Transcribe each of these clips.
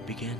to begin.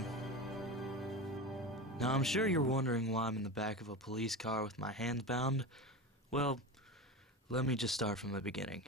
Now, I'm sure you're wondering why I'm in the back of a police car with my hands bound. Well, let me just start from the beginning.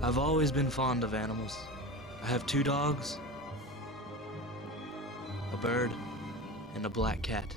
I've always been fond of animals. I have two dogs, a bird, and a black cat.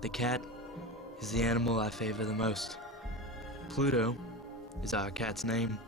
The cat is the animal I favor the most. Pluto is our cat's name,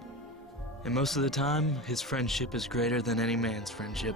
and most of the time, his friendship is greater than any man's friendship.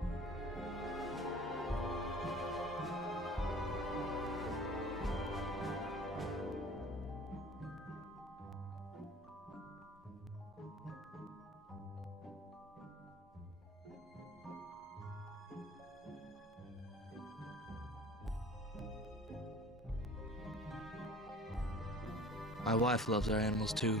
My wife loves our animals too.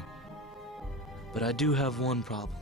But I do have one problem.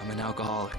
I'm an alcoholic.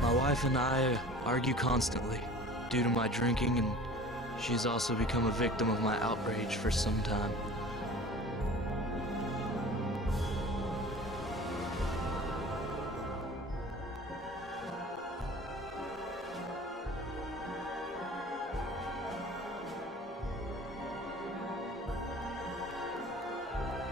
My wife and I argue constantly due to my drinking and She's also become a victim of my outrage for some time.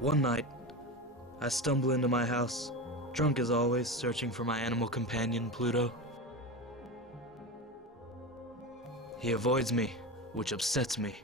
One night, I stumble into my house Drunk as always, searching for my animal companion, Pluto. He avoids me, which upsets me.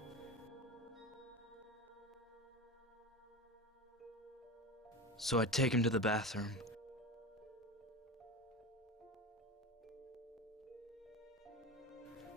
So I take him to the bathroom.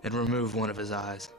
And remove one of his eyes.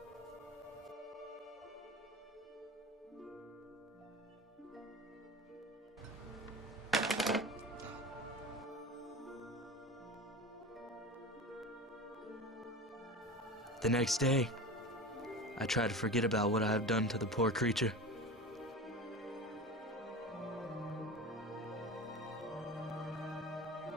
The next day, I try to forget about what I have done to the poor creature.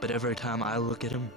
But every time I look at him,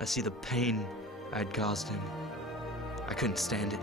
I see the pain I had caused him. I couldn't stand it.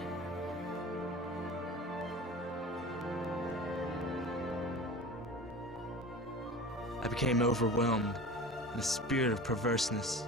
I became overwhelmed in a spirit of perverseness.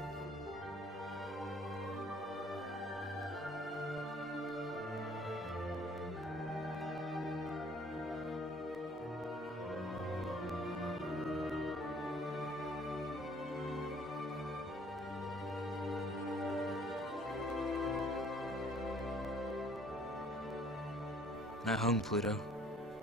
I hung Pluto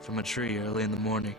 from a tree early in the morning.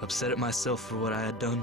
Upset at myself for what I had done.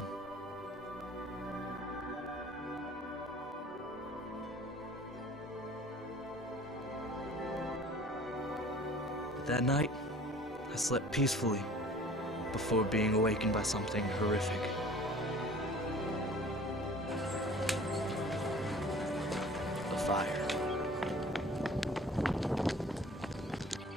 But that night, I slept peacefully before being awakened by something horrific.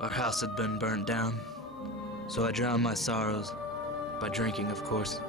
Our house had been burnt down, so I drowned my sorrows by drinking, of course.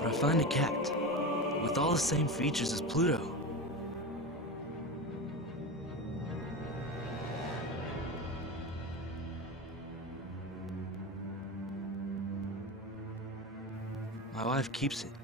But I find a cat with all the same features as Pluto. My wife keeps it.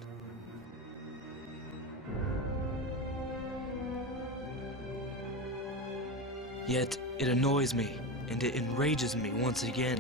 Yet it annoys me and it enrages me once again.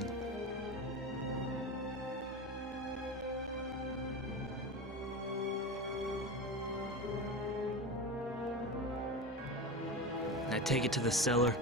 And I take it to the cellar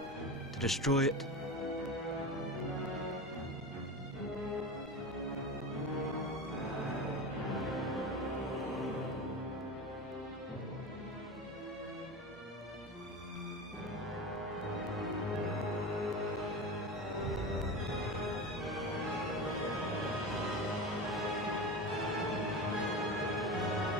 to destroy it.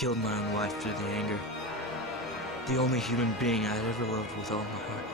Killed my own wife through the anger. The only human being I had ever loved with all my heart.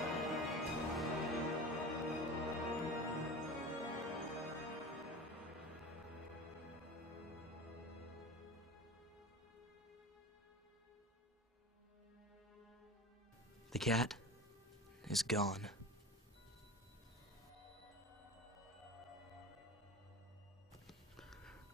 The cat is gone.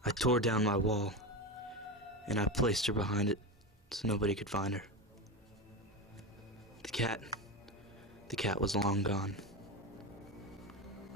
I tore down my wall and I placed her behind it so nobody could find her. The cat, the cat was long gone.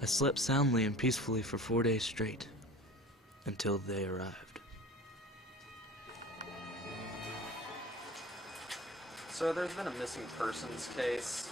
I slept soundly and peacefully for four days straight until they arrived. So there's been a missing persons case,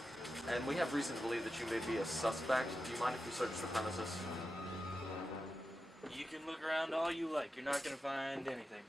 and we have reason to believe that you may be a suspect. Do you mind if we search the premises? You can look around all you like. You're not gonna find anything.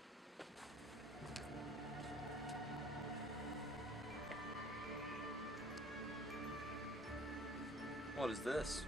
What is this?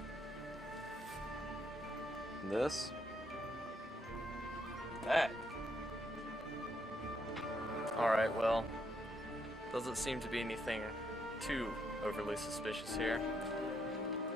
This? That. Alright, well, doesn't seem to be anything too overly suspicious here.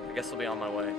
I guess I'll be on my way.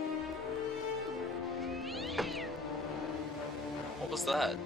What was that?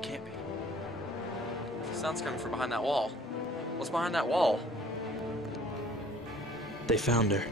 Can't be. Sounds coming from behind that wall. What's behind that wall? They found her.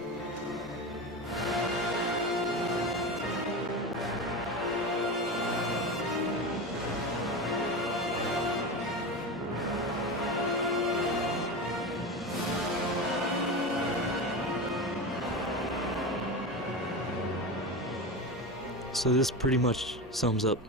So this pretty much sums up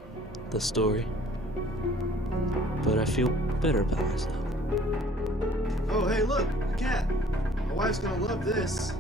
the story. But I feel better about myself. Wife's gonna love this.